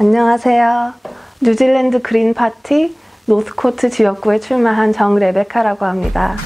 안녕하세요. 뉴질랜드 그린 파티 노스코트 지역구에 출마한 정 레베카라고 합니다.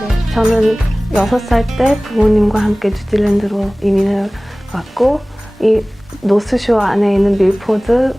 네, 저는 6살 때 부모님과 함께 뉴질랜드로 이민을 왔고 이 노스쇼어 안에 있는 밀포드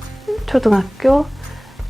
초등학교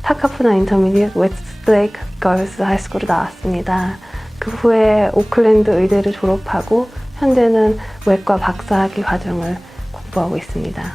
타카푸나 인터미디엇 웨스트레이크 걸스 하이스쿨을 나왔습니다. 그 후에 오클랜드 의대를 졸업하고 현재는 외과 박사학위 과정을 공부하고 있습니다.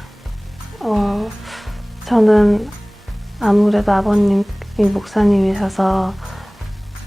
어, 저는 아무래도 아버님이 목사님이셔서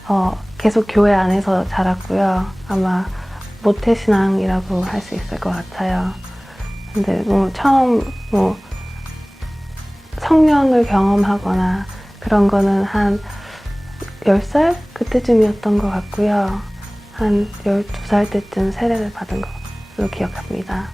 어, 계속 교회 안에서 자랐고요. 아마 모태신앙이라고 할 수 있을 것 같아요. 근데 뭐 처음 뭐 성령을 경험하거나 그런 거는 한 10살? 그때쯤이었던 것 같고요. 한 12살 때쯤 세례를 받은 것으로 기억합니다.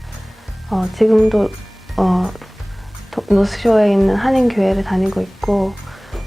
어, 지금도 어, 도- 노스쇼어에 있는 한인교회를 다니고 있고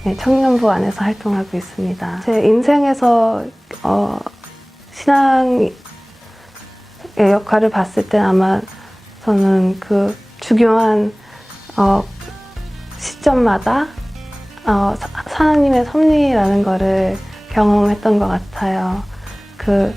네, 청년부 안에서 활동하고 있습니다. 제 인생에서 어, 신앙의 역할을 봤을 때 아마 저는 그 중요한 어, 시점마다 어, 사- 하나님의 섭리라는 거를 경험했던 것 같아요. 그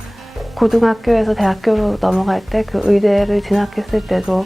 고등학교에서 대학교로 넘어갈 때 그 의대를 진학했을 때도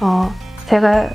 어, 제가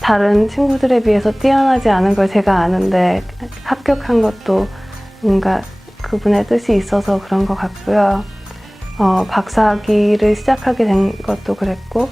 다른 친구들에 비해서 뛰어나지 않은 걸 제가 아는데 합격한 것도 뭔가 그분의 뜻이 있어서 그런 것 같고요. 어, 박사학위를 시작하게 된 것도 그랬고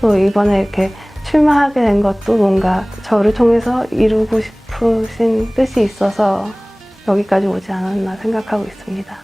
또 이번에 이렇게 출마하게 된 것도 뭔가 저를 통해서 이루고 싶으신 뜻이 있어서 여기까지 오지 않았나 생각하고 있습니다.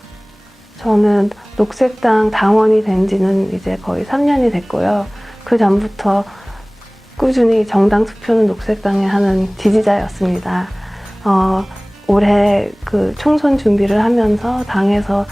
저는 녹색당 당원이 된 지는 이제 거의 3년이 됐고요. 그 전부터 꾸준히 정당 투표는 녹색당에 하는 지지자였습니다. 어, 올해 그 총선 준비를 하면서 당에서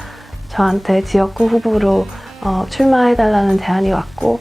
저한테 지역구 후보로 어, 출마해달라는 제안이 왔고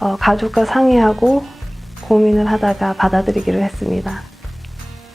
어, 가족과 상의하고 고민을 하다가 받아들이기로 했습니다.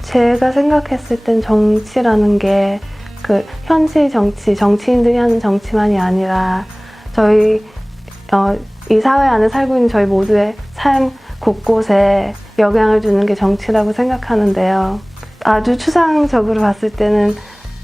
제가 생각했을 땐 정치라는 게 그 현실 정치, 정치인들이 하는 정치만이 아니라 저희 어, 이 사회 안에 살고 있는 저희 모두의 삶 곳곳에 영향을 주는 게 정치라고 생각하는데요. 아주 추상적으로 봤을 때는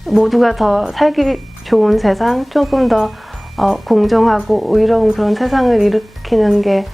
모두가 더 살기 좋은 세상, 조금 더 어, 공정하고 의로운 그런 세상을 일으키는 게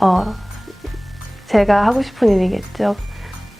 어, 제가 하고 싶은 일이겠죠.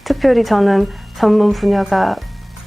특별히 저는 전문 분야가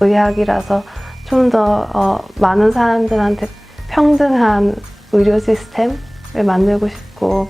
의학이라서 좀더 어, 많은 사람들한테 평등한 의료 시스템을 만들고 싶고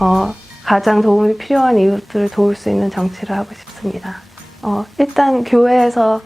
어, 가장 도움이 필요한 이웃들을 도울 수 있는 정치를 하고 싶습니다. 어, 일단 교회에서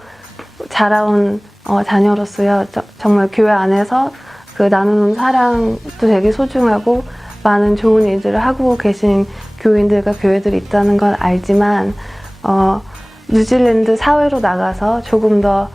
자라온 어, 자녀로서요. 저- 정말 교회 안에서 그 나누는 사랑도 되게 소중하고 많은 좋은 일들을 하고 계신 교인들과 교회들이 있다는 건 알지만 어, 뉴질랜드 사회로 나가서 조금 더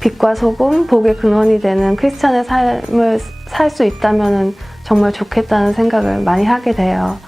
빛과 소금, 복의 근원이 되는 크리스찬의 삶을 살 수 있다면 정말 좋겠다는 생각을 많이 하게 돼요.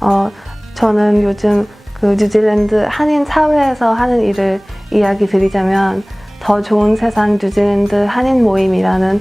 어, 저는 요즘 그 뉴질랜드 한인 사회에서 하는 일을 이야기 드리자면 더 좋은 세상 뉴질랜드 한인 모임이라는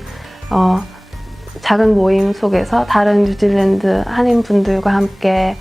어, 작은 모임 속에서 다른 뉴질랜드 한인 분들과 함께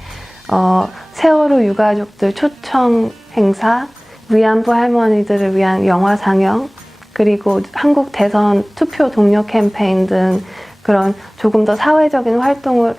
어, 세월호 유가족들 초청 행사, 위안부 할머니들을 위한 영화 상영, 그리고 한국 대선 투표 동료 캠페인 등 그런 조금 더 사회적인 활동을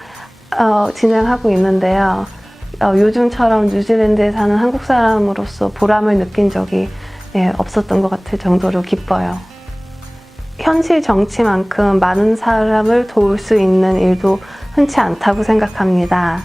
어, 진행하고 있는데요. 어, 요즘처럼 뉴질랜드에 사는 한국 사람으로서 보람을 느낀 적이 예, 없었던 것 같을 정도로 기뻐요. 현실 정치만큼 많은 사람을 도울 수 있는 일도 흔치 않다고 생각합니다.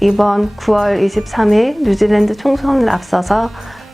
이번 9월 23일 뉴질랜드 총선을 앞서서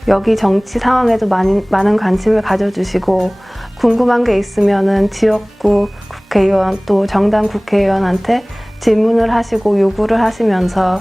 여기 정치 상황에도 많이, 많은 관심을 가져주시고 궁금한 게 있으면은 지역구 국회의원 또 정당 국회의원한테 질문을 하시고 요구를 하시면서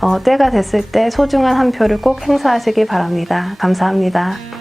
어, 때가 됐을 때 소중한 한 표를 꼭 행사하시기 바랍니다. 감사합니다.